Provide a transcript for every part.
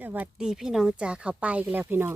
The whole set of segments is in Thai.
สวัสดีพี่น้องจ้าเขาไปกันแล้วพี่น้อง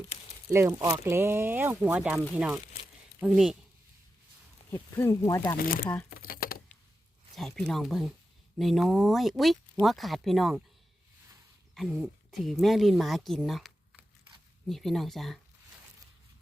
เริ่มออกแล้วหัวดำพี่น้องเบิ่งนี่เห็ดพึ่งหัวดำนะคะใช่พี่น้องเบิ่งน้อยๆอุ้ยหัวขาดพี่น้อง อันถือแม่ลินหมากินเนาะนี่พี่น้องจ้า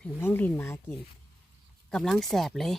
ถือแม่งลินหมากินกำลังแสบเลย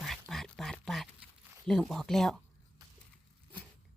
ปาดปาดปาดปาดเริ่มออกแล้ว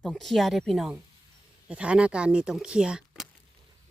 ต้องเคลียร์เด้พี่น้องสถานการณ์นี้ต้องเคลียร์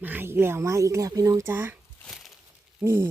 มาอีกแล้วมาอีกแล้วพี่น้องจ้านี่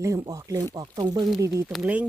เริ่มออกเริ่มออกต้องเบิ้งดีๆต้องเล็ง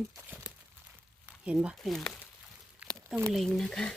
เห็นบ่พี่น้องต้องเล็งนะคะ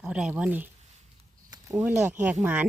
เอาได้บ่นี่อู้แหลกแหกหมาน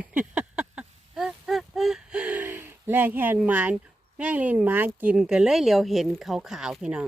แหลกแหกหมานแม่งลินมากินก็เลยเหลียวเห็นขาวๆพี่น้อง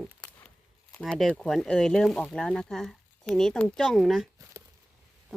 มาเดินขวนเอ่ยเริ่มออกแล้วนะคะ ทีนี้ต้องจ้องนะ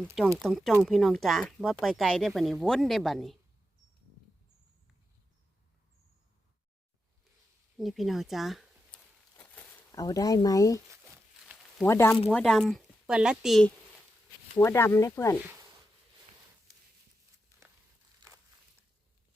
ต้องจ้องต้องจ้องพี่น้องจ๋าว่าไปไกลได้บัดนี้วนได้บัดนี้นี่พี่น้องจ๋าเอาได้ไหมหัวดำหัวดำเพื่อนละตี หัวดำได้เพื่อน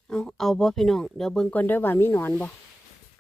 เอาเอาบ่พี่น้องเดี๋ยวเบิ่งก่อนเด้อว่ามีหนอนบ่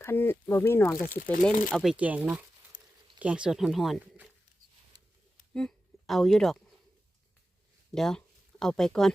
คันบ่มีหนอนก็สิไปเล่นเอาไปแกงเนาะแกงสดหอนๆอื้อเอาอยู่ดอก เดี๋ยวเอาไปก่อน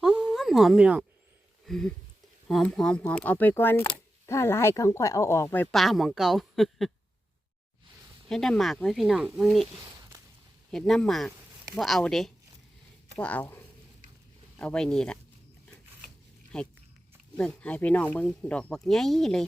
หอมหอมพี่น้องหอมหอมหอมเอาไปก่อน ถ้าลายครั้งค่อยเอาออกไปปลาหมองเกาเห็ดน้ำหมากไหมพี่น้องมึงนี่เห็ดน้ำหมากว่าเอาเด้ว่าเอา เอาไว้นี่ละให้เบิ่งให้พี่น้องเบิ่งดอกบักใหญ่เลย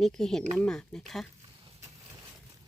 นี่คือเห็ดน้ำหมากนะคะ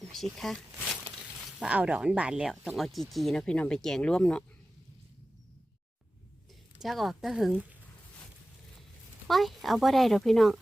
ดูสิคะ ว่าเอาดอกมันบานแล้ว ต้องเอาจีจีนะพี่น้องไปแกงร่วมเนาะจักออกตะหึงโอ้ยเอาบ่ได้ดอกพี่น้อง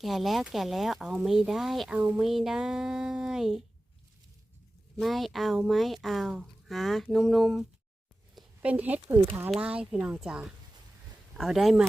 แก่แล้วแก่แล้วเอาไม่ได้ เอาไม่ได้ ไม่เอาไม่เอาหานุ่มๆ เป็นเห็ดผึ่งขาลายพี่น้องจ๋าเอาได้ไหม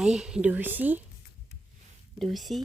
ดูสิดูสิ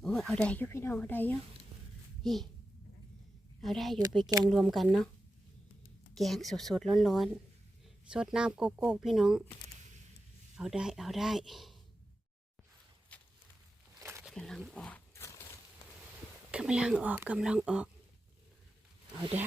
โอ้เอาได้อยู่พี่น้องเอาได้ยู่นี่ เอาได้อยู่ไปแกงรวมกันเนาะแกงสดสดร้อนร้อนๆสดน้ำโกโก้พี่น้อง เอาได้เอาได้กำลังออกกำลังออกกำลังออก เอาได้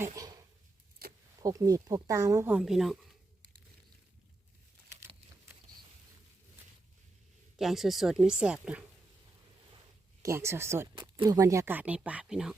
พกมีดพกตามาพร้อมพี่น้องแกงสดสดๆนี่แสบเนาะแกงสดสดๆดูบรรยากาศในป่าพี่น้อง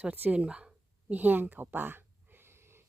สดชื่นบ่มีแห้งเขาป่า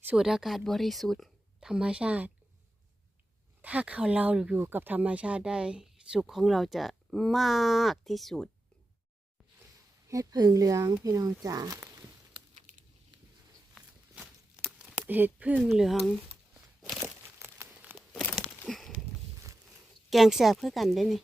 สูดอากาศบริสุทธิ์ ธรรมชาติ ถ้าเขาเราอยู่กับธรรมชาติได้ สุขของเราจะมากที่สุดเฮ็ดพึ่งเหลืองพี่น้องจ๋าเห็ดพึ่งเหลือง แกงแซ่บคือกันได้นี่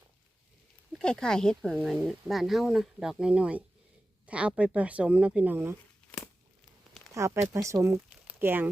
คล้ายๆเห็ดเผิงเงินบ้านเฮ้านะดอกน้อยๆ ถ้าเอาไปผสมเนาะพี่น้องเนาะถ้าเอาไปผสมแกง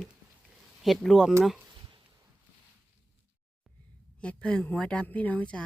เห็ดรวมเนาะเห็ดพึ่งหัวดำพี่น้องจ๋า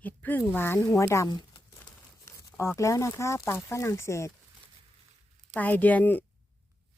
เห็ดพึ่งหวานหัวดำออกแล้วนะคะปากฝรั่งเศสปลายเดือน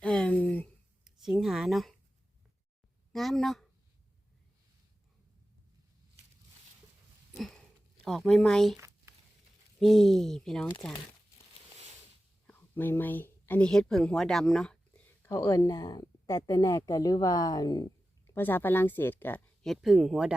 เอ่มสิงหาเนาะงามเนาะออกใหม่ๆนี่พี่น้องจ๋า ใหม่ๆ อันนี้เฮ็ดเผิงหัวดำเนาะเขาเอิ้นแต่แต่แหนกก็หรือว่าภาษาฝรั่งเศสก็เฮ็ดพึ่งหัวด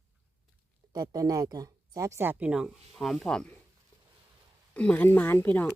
ำแต่แต่แหนกก็แซ่บๆพี่น้อง หอมผอมหมานหมานพี่น้อง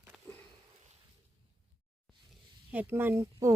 เห็ดมันปู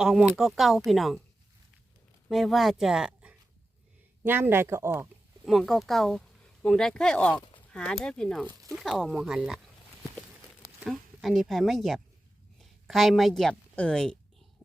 ออกมองเก่าๆพี่น้อง ไม่ว่าจะย่ามใดก็ออกมองเก่าๆมองใดเคยออก หาได้พี่น้องมันก็ออกมองหันละ อันนี้ใครมาเหยียบ ใครมาเหยียบเอ่ย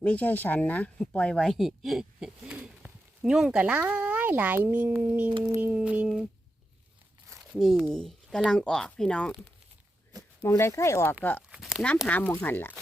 ไม่ใช่ฉันนะ ปล่อยไว้ ยุ่งกับหลายหลายมิงมิงมิงมิงนี่กำลังออกพี่น้อง มองใดเคยออกก็น้ำหาหมองหันละ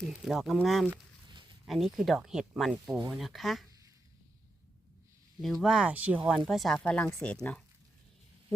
อืมดอกงามๆ อันนี้คือดอกเห็ดมันปูนะคะ หรือว่าชิฮอนภาษาฝรั่งเศสเนาะ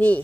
นี่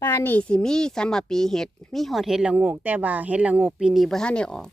ป่านี่สิมีสำหรับปีเห็ดมีฮอดเห็ดละโงก แต่ว่าเห็ดละโงกปีนี้บ่ทันได้ออก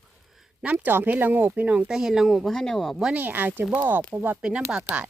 น้ำจอมเห็ดละโงกพี่น้องแต่เห็ดละโงกบ่ทันได้ออกบ่แน่อาจจะบ่ออกเพราะว่าเป็นน้ำอากาศ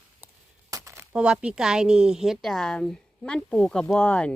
เพราะว่าปีกายนี่เห็ดอ่ามันปูกกับอน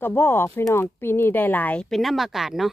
ก็บ่ออกพี่น้องปีนี้ได้หลาย เป็นน้ำอากาศเนาะ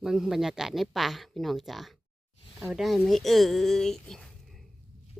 เบิ่งบรรยากาศในป่าพี่น้องจ๋าเอาได้ไหมเอ่ย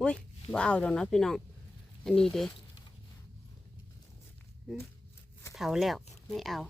อุ้ยบ่เอาดอกเนาะพี่น้อง อันนี้เด้หึ เถาแล้วไม่เอา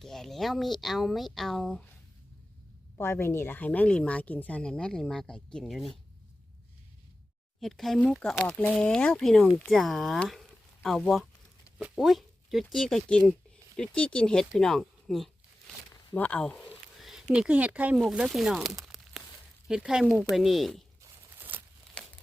แก่แล้วไม่เอาไม่เอา ปล่อยไปนี่แหละให้แมงลีนมากินซะไหนแมงลีนมาก็กินอยู่นี่เห็ดไข่มุกก็ออกแล้ว พี่น้องจ๋าเอาบ่อุ้ยจุจี้ก็กิน จุจี้กินเห็ดพี่น้องนี่บ่เอา นี่คือเห็ดไข่มุกเด้อพี่น้องเห็ดไข่มุกไปนี่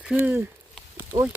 คืออุ้ย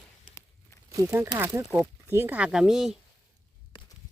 ขีข้างขาคือกบขีข้างขาก็มี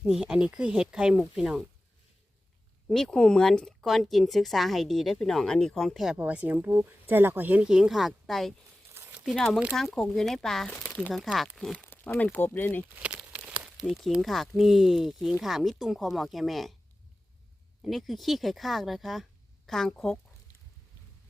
นี่อันนี้คือเห็ดไข่มุกพี่น้อง มีคู่เหมือนก่อนกินศึกษาให้ดีได้พี่น้อง อันนี้ของแท้เพราะว่าสีชมพูใจเราก็เห็นขีข้างขากไตพี่น้องบางครั้งคงอยู่ในป่าขีข้างขากว่ามันกบด้วยนี่นี่ขีข้างขากนี่ขีข้างขากมีตุ้มคอหมอกแกแม่ อันนี้คือขี้ไข่ขากนะคะคางคก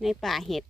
ในป่าเห็ด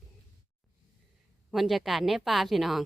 บรรยากาศในป่าพี่น้อง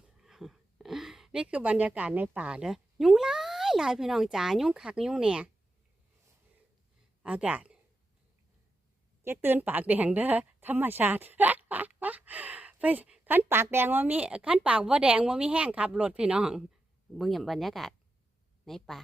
นี่คือบรรยากาศในป่าเด้อยุงลา หลายพี่น้องจ๋ายุงคักยุงแหน่อากาศอย่าตื่นปากแดงเด้อธรรมชาติ ไปขั้นปากแดงว่ามีขั้นปากว่าแดงว่ามีแห้งขับรถพี่น้องเบิ่งอย่บรรยากาศในป่า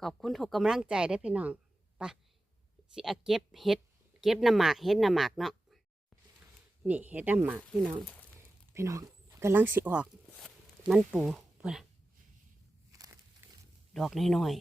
ขอบคุณทุกกำลังใจได้พี่น้องไปะสิเก็บเห็ด เก็บน้ำหมากเห็ดน้ำหมากเนาะนี่เห็ดน้ำหมากพี่น้อง พี่น้องกำลังสิออก มันปู ดอกน้อย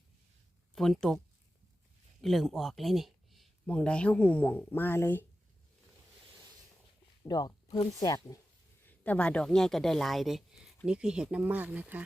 ๆฝนตกเริ่มออกเลยนี่มองใดให้หูหมองมาเลย ดอกเพิ่มแสบนี่แต่ว่าดอกใหญ่ก็ได้หลายเด้นี่คือเห็ดน้ำมากนะคะ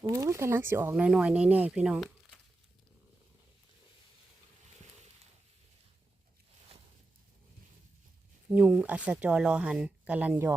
โอ้ยกำลังสิออกน่อยๆแน่ๆพี่น้องยุงอัศจรรอหันกะลันยอ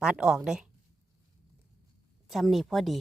ปัดออกเด้จำนี่พอดี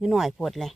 นิดหน่อยปวดเลย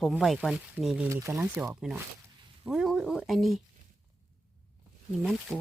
ถมไว้ก่อน นี่นี่นี่กำลังสิออกไปเนาะอุ้ยอุ้ยอุ้ยอันนี้ นี่มันปู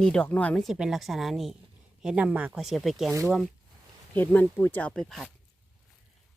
นี่ดอกหน่อยมันจะเป็นลักษณะนี้ เห็ดนำหมากขอเสียไปแกงร่วม เห็ดมันปูจะเอาไปผัด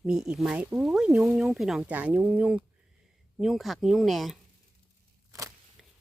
มีอีกไหมอุ้ยยุงยุงพี่น้องจ๋ายุงยุงยุงคักยุงแหน่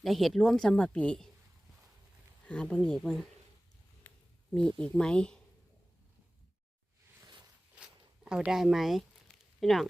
ได้เห็ดร่วมสำหรับปีหาเบิ่งอีกเบิ่งมีอีกไหม เอาได้ไหมพี่น้อง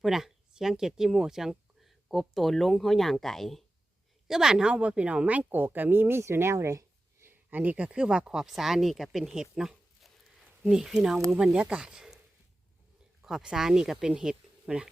พูดนะเสียงเจ็ดจีโมเสียงกบโตนลงเขาย่างไก่คือบ้านเฮาบ่พี่น้องแม่งโกกก็มีมีสุแนวเลย อันนี้ก็คือว่าขอบสานี่ก็เป็นเห็ดเนาะนี่พี่น้องมือบรรยากาศ ขอบสานี่ก็เป็นเห็ดพูดนะ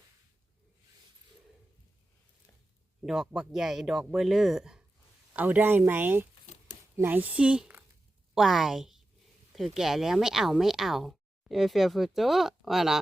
ดอกบักใหญ่ดอกเบอเลอร์เอาได้ไหมไหนสิวายเธอแก่แล้วไม่เอาไม่เอา เอฟเฟอร์ฟูโตvoilà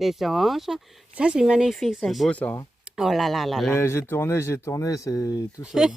des anges. Ça, c'est magnifique. Ça. C'est beau ça. hein. Oh là là là là. Mais j'ai tourné, j'ai tourné, c'est tout seul. hein.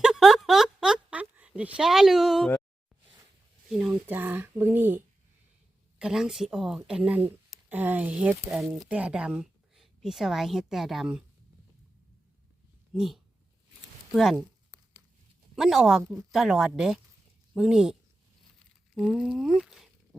ดิชาลู เว้ย พี่น้องจ้าเบิ่งนี่กำลังสิออกอันนั้นเอ่อเฮ็ดอันแต่ดำพี่สวายเฮ็ดแต่ดำนี่ เพื่อน มันออกตลอดเด้เบิ่งนี่อืม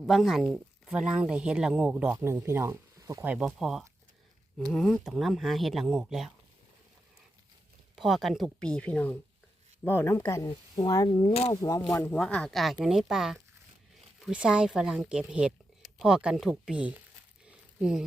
บางหัน ฝรั่งได้เฮ็ดละโงกดอกหนึ่งพี่น้องก็ข่อยบ่พออืมต้องน้ำหาเฮ็ดละโงกแล้ว พอกันทุกปีพี่น้องบ้าน้ำกัน หัวนัวหัวมอนหัวอากอากอยู่ในป่าผู้ชายฝรั่งเก็บเห็ดพอกันทุกปี อืม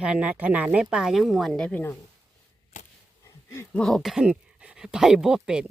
ขนาดขนาดในป่ายังมวนได้พี่น้องบ้ากันไปบ่เป็น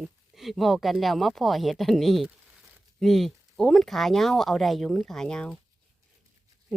บ้ากันแล้วมาพ่อเห็ดอันนี้ นี่ โอ้มันขาเงาเอาได้อยู่มันขาเงาว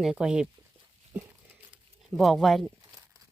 นี่ก็เห็ดบอกว่า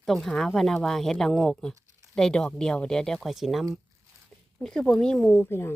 ต้องหาพนาวาเห็ดละโงกอะได้ดอกเดียวเดี๋ยวเดี๋ยวคอยสินำมันคือบ่มีหมูพี่น้อง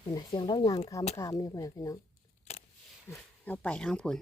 เห็นไหมเสียงเรายางคามคามอยู่พี่น้องเราไปทางผุน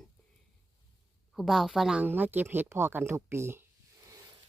ผู้บ่าวฝรั่งมาเก็บเห็ดพอกันทุกปี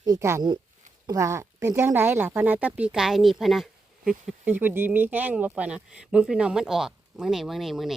มีการว่าเป็นจังไดล่ะพนะแตะปีกายนี่พนะอยู่ดีมีแห้งบ่พนะมึงพี่น้องมันออก เมื่อไหนเมื่อไหนเมื่อไหน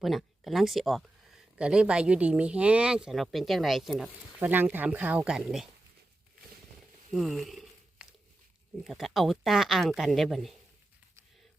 ปุ่นน่ะกำลังสิออกก็เลยว่อยู่ดีมีแห้งสำหรับเป็นจังไรสำหรับฝรั่งถามข่าวกันเลยอืมแล้วก็เอาตาอ่างกันได้บ่เนี่ย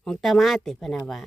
ของตามาติพนาวา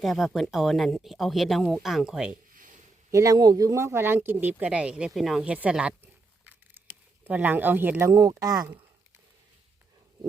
แต่ว่าเพิ่นเอานั่นเอาเห็ดละโงกอ่างข่อยเห็ดละโงกอยู่เมื่อฝรั่งกินดิบก็ได้เด้อพี่น้องเห็ดสลัดฝรั่งเอาเห็ดละโงกอ่าง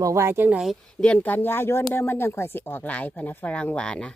บอกว่าจังไหนเดือนกันยายนเด้อมันยังค่อยสิออกหลายพะนะฝรั่งว่านนะ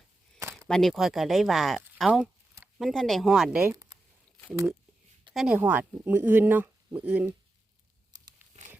บันนี้ค่อยก็เลยว่า เอามันท่านได้หอดเด้มือท่านได้หอด มืออื่นเนาะมืออื่น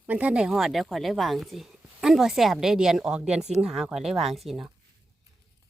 มันท่านได้หอดเด้อข่อยเลยวางสิมันพอแสบได้เดือนออกเดือนสิงหาข่อยเลยวางสิเนาะ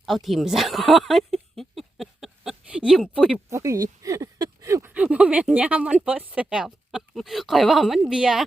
เอาถิ่มซะก่อนยิ้มปุยปุย โมเมนต์ยามมันพอแสบข่อยว่ามันเบียร์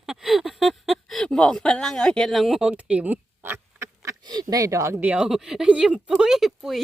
บอกพลังเอาเห็ดละโงกถิ่มได้ดอกเดียว ยิ้มปุ้ยปุ้ย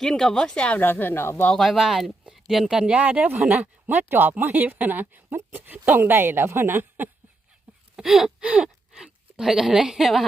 กินกับว่แซ่บดอกเถอะเนาะบอกไว้ว่าเดือนกันยาได้อพะนะมาจอบไม่พะนะมันต้องได้แล้วพะนะไปกันเลยว่า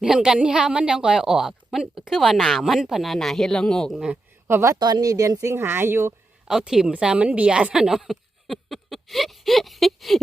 เดือนกันยามันยังก่อยออก มันคือว่าหนามันพะนะหนาเห็ดละโงกนะ ราะว่าตอนนี้เดือนสิงหาอยู่ เอาถิ่มซะมันเบียร์ซะเนาะ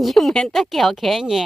ยิ้มเหม็นตะแก้วแค่แหน่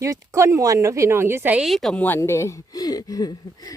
อยู่ค้นมวนเนาะพี่น้องอยู่ไสกับมวนเด้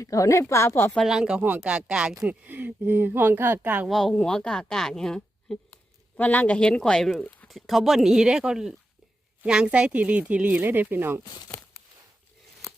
เขาในป่าพอฝรั่งกับห้องกากากห้องกากากว้าหัวกากากเนี่ยฝรั่งก็เห็นข่อย เขาบ่หนีเด้เขายางใส่ทีรีทีรีเลยเด้พี่น้อง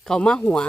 เขามาหัว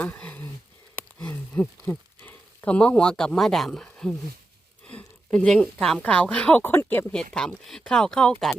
เขามาหัวกับมาดำเป็นยังถามข่าวข่าวคนเก็บเห็ดถามข่าวเข้ากัน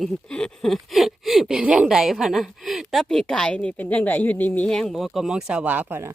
เป็นยังไงพะนะถ้าปีไก่นี่เป็นยังไงอยู่นี่มีแห้งบอกว่าก็มองสาวาพะนะ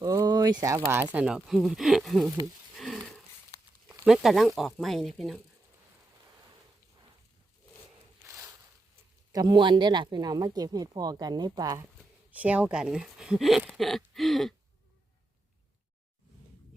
โอ้ยสาวาสนอกมันกำลังออกไหมนี่พี่น้องกำมวนเด้อล่ะพี่น้องมาเก็บเห็ดพอกันในป่าเชลกัน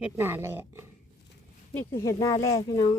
เห็ดหนาแหละนี่คือเห็ดหนาแร่พี่น้อง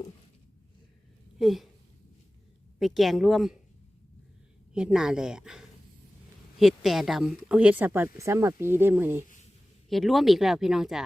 นไปแกงร่วม เห็ดหนาแหละเห็ดแต่ดำเอาเห็ดสับปะสัมมาปีได้มือนี่เห็ดร่วมอีกแล้วพี่น้องจ๋า